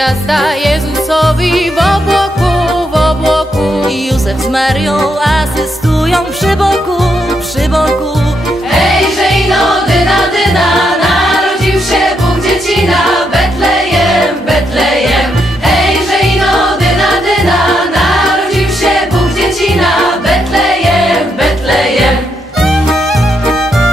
gwiazda Jezusowi w obłoku, w obłoku. Józef z Marią asystują.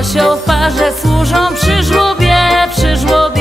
osioł w parze służą przy żłobie, przy żłobie.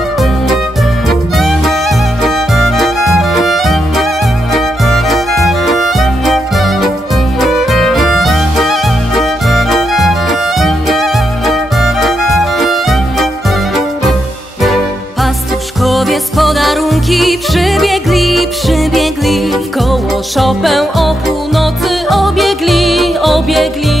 gospodarunki przybiegli, przybiegli W koło szopę o północy obiegli, obiegli.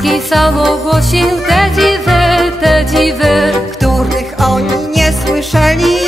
Wokulski samogłosił te dziwy, te dziwy Których oni nie słyszeli.